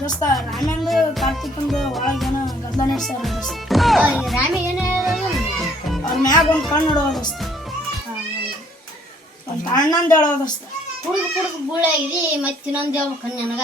ದೋಸ್ತ ರಾಮ್ಯಾಂದು ಕಾರ್ತಿಕಂದು ಒಳಗೇನ ಗದ್ದಲ ನಡೆಸ್ಯಾರ ದೋಸ್ತ. ರಾಮಿ ಏನ ಹೇಳೋದು? ಅವ್ರ ಮ್ಯಾಗ ಒಂದು ಕಣ್ಣು ಇಡೋ ದೋಸ್ತ. ಒಂದು ಅಣ್ಣಂದು ಹೇಳೋ ದೋಸ್ತ. ಕುಡ್ದು ಕುಡ್ದು ಬುಳ್ಳಾಗಿದಿ ಮತ್ತೆ ಇನ್ನೊಂದು ಹೇಳ್ಬೇಕು ನನಗ.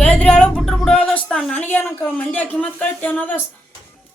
ಹೇಳಿದ್ರೆ ಹೇಳೋ ಬಿಟ್ರು ಬಿಡೋ ದೋಸ್ತ. ನನಗೇನ ಮಂದಿ ಕಿಮ್ಮತ್ ಕಳಿತಿ ಅನ್ನೋ ದೋಸ್ತ.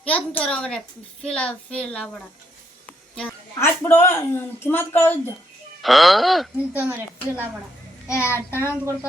ಹೇಳ್ತೀನಿ ತೋರ ಅವ್ರೆ ಫೀಲ್ ಫೀಲ್ ಆಗ್ಬೇಡ. ಆಯ್ತು ಬಿಡು ನಾನು ಕಿಮ್ಮತ್ ಕಳಿದ್ದೆ ನಿಂತ ಮರೆ ಫೀಲ್ ಆಗ್ಬೇಡ. ಏ ತಣ್ಣ ಅಂತ ಕೊಡ್ಪ.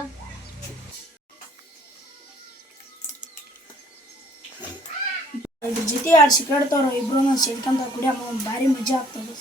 ಇದ್ರ ಜೊತೆ ಎರಡು ಸಿಕ್ಕಾಡ್ತಾವ್ರ ಇಬ್ರು ಸೇರ್ಕೊಂತ ಕುಡಿಯಮ್ಮ ಭಾರಿ ಮಜಾ ಆಗ್ತದೆ.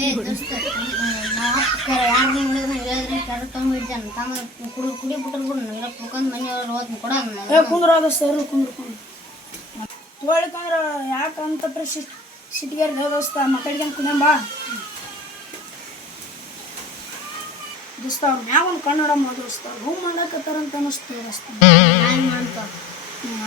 ಏ ದೋಸ್ತ ಯಾರು ಹೇಳಿದ್ರೆ ಕರ್ಕೊಂಬಿಡ್ತಾನೆ ತಮ್ಮ ಕುಡಿ ಕುಡಿ ಬಿಟ್ರು ಬಿಡು ಇಲ್ಲ ಕುಡ್ಕೊಂಡು ಮನೆಯವ್ರು ಹೋದ್ನು ಕೊಡ ಏ ಕುಂದ್ರ ದೋಸ್ತ ಇರು ಕುಂದ್ರ ಕುಂದ್ರ. ತೋಳಿಕಂದ್ರ ಯಾಕಂತ ಪ್ರಸಿ ಸಿಟಿಗಾರ ದೋಸ್ತ ಮಕ್ಕಳಿಗೆ ಕುಡಿಯಂಬ ದೋಸ್ತ ಅವ್ರ ಮ್ಯಾಗ ಒಂದು ಕನ್ನಡಮ್ಮ ದೋಸ್ತ. ಹೂ ಮಾಡಕತ್ತಾರಂತ ಅನ್ನಿಸ್ತು ದೋಸ್ತ.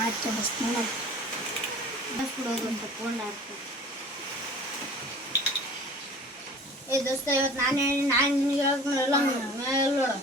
ಆಯ್ತು ದೋಸ್ತ ನೋಡ ಬಸ್ ಬಿಡೋದು ಅಂತ ಫೋನ್ ಆಗ್ತದೆ. ಏ ದೋಸ್ತ ಇವತ್ತು ನಾನು ಹೇಳಿ ನಾನು ನಿನಗೆ ಹೇಳ್ಕೊಂಡು ಎಲ್ಲ ಮೇಲೆ ನೋಡು.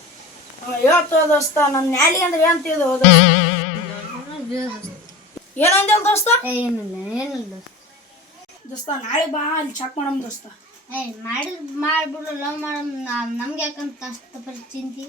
ಹೇಳ್ತದ ದೋಸ್ತ ನನ್ನ ನ್ಯಾಲಿ ಅಂದ್ರೆ ಏನ್ ಏನಂದೇಳ ದೋಸ್ತ? ಏ ಏನಿಲ್ಲ ಏನಿಲ್ಲ ದೋಸ್ತ. ದೋಸ್ತ ನಾಳೆ ಬಾ ಅಲ್ಲಿ ಚೆಕ್ ಮಾಡಮ್ ದೋಸ್ತ. ಏ ಮಾಡಿ ಮಾಡ್ಬಿಡು ಲವ್ ಮಾಡ ನಮ್ಗೆ ಯಾಕಂತ ಅಷ್ಟು ಪರಿ ಚಿಂತಿ?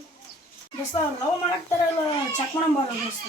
ದೋಸ್ತ ಲವ್ ಮಾಡಕ್ತಾರಲ್ಲ ಚೆಕ್ ಮಾಡಮ್ ಬಾರ ದೋಸ್ತ.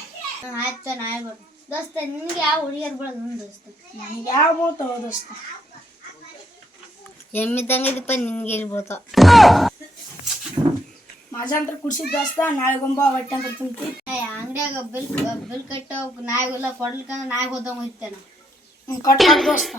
ಆಯ್ತು ನಾಳೆ ಬಿಡು ದೋಸ್ತ ನಿನ್ಗೆ ಯಾವ ಹುಡುಗಿಯರು ಬಿಡೋದು ಒಂದು ದೋಸ್ತ? ನನಗೆ ಯಾವ ಬೋತ ದೋಸ್ತ? ಎಮ್ಮಿದ್ದಂಗೆ ಇದಪ್ಪ ನಿನ್ಗೆ ಇಲ್ಲಿ ಬೀಳ್ತಾವ ಮಾಜಾ ಅಂತ ಕುಡ್ಸಿದ್ ದೋಸ್ತ ನಾಳೆ ಗೊಂಬ ಹೊಟ್ಟೆ ಅಂತ ತಿಂತಿ ಅಂಗಡಿಯಾಗ ಬಿಲ್ ಬಿಲ್ ಕಟ್ಟ ನಾಯಿಗೆಲ್ಲ ಕೊಡ್ಲಿಕ್ಕಂದ್ರೆ ನಾಯಿಗೆ ಹೋದಂಗೆ ಹೋಯ್ತೇನೆ. ಕಟ್ ಕೊಟ್ಟ ದೋಸ್ತ.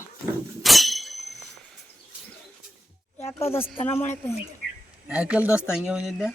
ಯಾಕೋ ದೋಸ್ತ ನಮ್ಮ ಬಂದಿದ್ದೆ. ಯಾಕಲ್ ದೋಸ್ತ ಹಂಗೆ ಬಂದಿದ್ದೆ?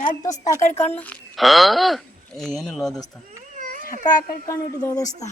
ಯಾಕೆ ದೋಸ್ತ ಆ ಕಡೆ ಕಣ್ಣು? ಏ ಏನಿಲ್ಲ ದೋಸ್ತ. ಯಾಕ ಆ ಕಡೆ ಕಣ್ಣು ದೋಸ್ತ.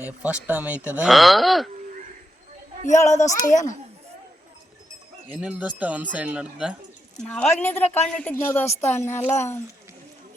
ಏ ಫಸ್ಟ್ ಟೈಮ್ ಐತದ? ಹೇಳೋ ದೋಸ್ತ ಏನು? ಏನಿಲ್ಲ ದೋಸ್ತ ಒಂದು ಸೈಡ್ ನಡ್ದ ನಾವಾಗ ನಿದ್ರೆ ಕಣ್ಣು ಇಟ್ಟಿದ್ನ ದೋಸ್ತ ಎಲ್ಲ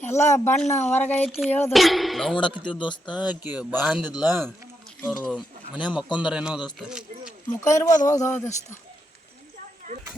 ಎಲ್ಲ ಬಣ್ಣ ಹೊರಗೈತಿ ಹೇಳ್ದ ನಾವು ಮಾಡಕತ್ತೀವಿ ದೋಸ್ತ ಆಕಿ ಬಾ ಅಂದಿದ್ಲ. ಅವ್ರು ಮನೆ ಮಕ್ಕೊಂದಾರ ಏನೋ ದೋಸ್ತ. ಮುಖ ಇರ್ಬೋದು ಹೋದ್ ಹೋಗ ದೋಸ್ತ.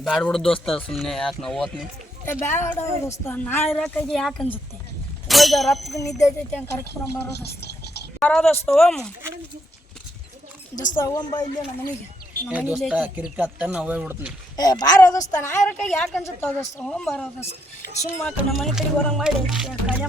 ಬ್ಯಾಡ್ ಬಿಡು ದೋಸ್ತ ಸುಮ್ಮನೆ ಯಾಕೆ ನಾವು ಓದ್ನಿ? ಏ ಬ್ಯಾಡ ದೋಸ್ತ ನಾ ಇರೋಕ್ಕಾಗಿ ಯಾಕೆ ಅನ್ಸುತ್ತೆ? ಹೋಗಿ ಅವ್ರ ಹತ್ತು ನಿದ್ದೆ ಐತೈತಿ ಹಂಗೆ ಕರ್ಕೊಂಡ್ ಬರೋ ಬರೋ ದೋಸ್ತ ಓಮ್ ದೋಸ್ತ ಓಮ್ ಬಾ ಇಲ್ಲಿ ನಮ್ಮ ಮನೆಗೆ. ಏ ದೋಸ್ತ ಕಿರಿಕತ್ತ ನಾವು ಹೋಗ್ಬಿಡ್ತೀನಿ ಏ ಬಾರೋ ದೋಸ್ತ ನಾ ಇರೋಕ್ಕಾಗಿ ಯಾಕೆ ಅನ್ಸುತ್ತೆ ದೋಸ್ತ ಓಮ್ ಬರೋ ದೋಸ್ತ. ಸುಮ್ಮ ನಮ್ಮ ಮನೆ ಕಡೆಗೆ ಬರಂಗೆ ಮಾಡಿ ಕಳ್ಯ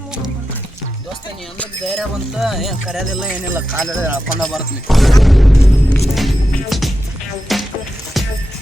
ದೋಸ್ತ ನೀ ಅಂದ್ರೆ ಧೈರ್ಯ ಬಂತ? ಏನ್ ಕರೆಯೋದಿಲ್ಲ ಏನಿಲ್ಲ ಕಾಲು ಹಾಕೊಂಡ ಬರ್ತೀನಿ.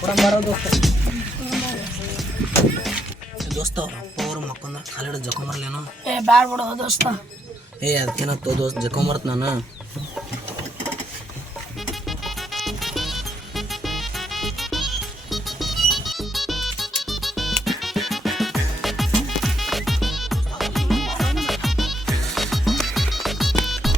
ಕೂಡ ಬರೋ ದೋಸ್ತ. ದೋಸ್ತ ಅವ್ರ ಅಪ್ಪ ಅವ್ರು ಮಕ್ಕೊಂದ್ರ ಕಾಲಿಡ ಜಕೊಂಬರ್ಲೇನು ಏ ಬ್ಯಾಡ ಬಿಡೋ ದೋಸ್ತ. ಏ ಅದಕ್ಕೇನತ್ತೋ ದೋಸ್ತ ಜಕೊಂಬರ್ತ ನಾನು.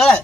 ಅನ್ಸುತ್ತಿ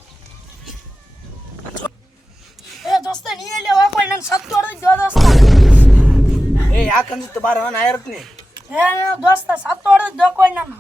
ಏ ದೋಸ್ತ ನೀ ಎಲ್ಲಿ ಹೋಗ್ಬೇಡ ನಂಗೆ ಸತ್ತು ಹೊಡೆದಿದ್ದೆ ದೋಸ್ತ? ಏ ಯಾಕೆ ಅನ್ಸುತ್ತೆ ಬಾರ ನಾ ಇರ್ತೀನಿ? ಏ ದೋಸ್ತ ಸತ್ತು ಹೊಡೆದು ದೋಕೋಯ್ ನಾನು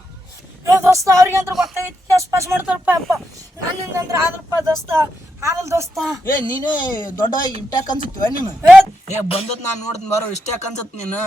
ಏ ದೋಸ್ತ ಅವ್ರಿಗೆ ಅಂದ್ರೆ ಗೊತ್ತಾಗೈತಿ ಕೇಸ್ ಪಾಸ್ ಮಾಡ್ತಾರಪ್ಪ ಅಪ್ಪ ನನ್ನಿಂದ ಅಂದ್ರೆ ಆದ್ರಪ್ಪ ದೋಸ್ತ ಆಗಲ್ ದೋಸ್ತ. ಏ ನೀನೇ ದೊಡ್ಡ ಇಟ್ಟಾಕ ಅನ್ಸುತ್ತೆ ನೀನು? ಏ ಬಂದತ್ ನಾನು ನೋಡ್ತೀನಿ ಬಾರೋ ಇಷ್ಟೇ ಅನ್ಸತ್ ನೀನು?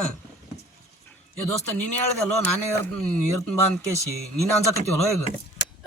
ಏ ದೋಸ್ತ ನೀನೇ ಹೇಳ್ದಲ್ಲೋ ನಾನೇ ಇರ್ತೀನಿ ಇರ್ತೀನಿ ಬಾ ಅಂತ ಕೇಸಿ ನೀನು ಅನ್ಸಕತ್ತೀವಲ್ಲೋ ಈಗ?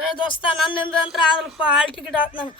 ಏ ದೋಸ್ತ ನನ್ನಿಂದ ಅಂದ್ರೆ ಆದ್ರಪ್ಪ ಹಾಲ್ ಟಿಕೆಟ್ ಆತ ನಾನು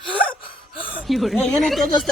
ಏನಂತ ದೋಸ್ತ?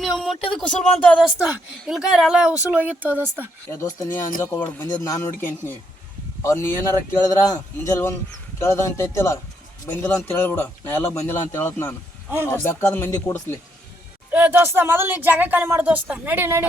ನೀವು ಮುಟ್ಟಿದ ಕುಸಲ್ ಬಂತ ದೋಸ್ತ. ಇಲ್ಕಂದ್ರೆ ಎಲ್ಲ ಉಸುಲ್ ಹೋಗಿತ್ತು ದೋಸ್ತ. ಏ ದೋಸ್ತ ನೀ ಅನ್ಸಕ್ ಹೋಗ್ಬೇಡ ಬಂದಿದ್ದು ನಾನು ನೋಡ್ಕೊಂತೀನಿ ಅವ್ರು ನೀ ಏನಾರ ಕೇಳಿದ್ರ ಮುಂಜಾನೆ ಒಂದು ಕೇಳ್ದ ಅಂತ ಐತಿಲ್ಲ. ಬಂದಿಲ್ಲ ಅಂತ ಹೇಳ್ಬಿಡು ನಾ ಎಲ್ಲ ಬಂದಿಲ್ಲ ಅಂತ ಹೇಳತ್ ನಾನು. ಬೇಕಾದ ಮಂದಿ ಕೂಡಿಸ್ಲಿ. ಏ ದೋಸ್ತ ಮೊದಲು ನೀ ಜಾಗ ಖಾಲಿ ಮಾಡು ದೋಸ್ತ. ನಡಿ ನಡಿ.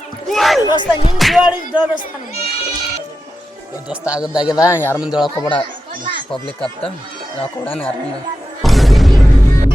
ದೋಸ್ತ ನಿನ್ ದೋಸ್ತ ಆಗದ್ದಾಗ್ಯದ ಯಾರ ಮುಂದೆ ಹೇಳ್ಕೊಬೇಡ. ಪಬ್ಲಿಕ್ ಅತ್ತ. ಹೇಳ್ಕೊಬೇಡ ಯಾರ ಮುಂದೆ.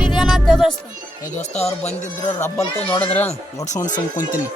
ಇದೇನಾಗ್ತದೆ ದೋಸ್ತ? ಏ ದೋಸ್ತ ಅವ್ರು ಬಂದಿದ್ರು ರಬ್ಬಲ್ ತೋ ನೋಡಿದ್ರ? ನೋಡ್ಸ್ಕೊಂಡು ಸುಮ್ ಕುಂತೀನಿ.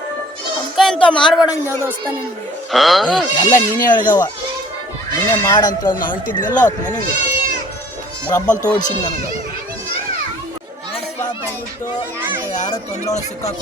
ಅದ್ಕ ಇಂತ ಮಾಡ್ಬೇಡ ಅಂದ ದೋಸ್ತ ನಿನ್ಗೆ. ಎಲ್ಲ ನೀನೇ ಹೇಳಿದವ. ನೀನೇ ಮಾಡಂತ ನಾ ಹೊಂಟಿದ್ನಿಲ್ಲ ಅವತ್ತು ನನಗೆ ರಬ್ಬಲ್ ತೋಡ್ಸಿದ್ ನನಗೆ. ದಯವಿಟ್ಟು ಯಾರು ತೊಂದರೆ ಒಳಗೆ ಸಿಕ್ಕಾಕ್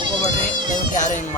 ದಯವಿಟ್ಟು ಯಾರು ಹಿಂಗೆ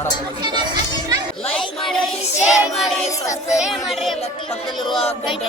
ಮಾಡಿ ಪಕ್ಕದಲ್ಲಿರುವ ಗಂಟೆ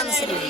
ಅನ್ಸಿರಿ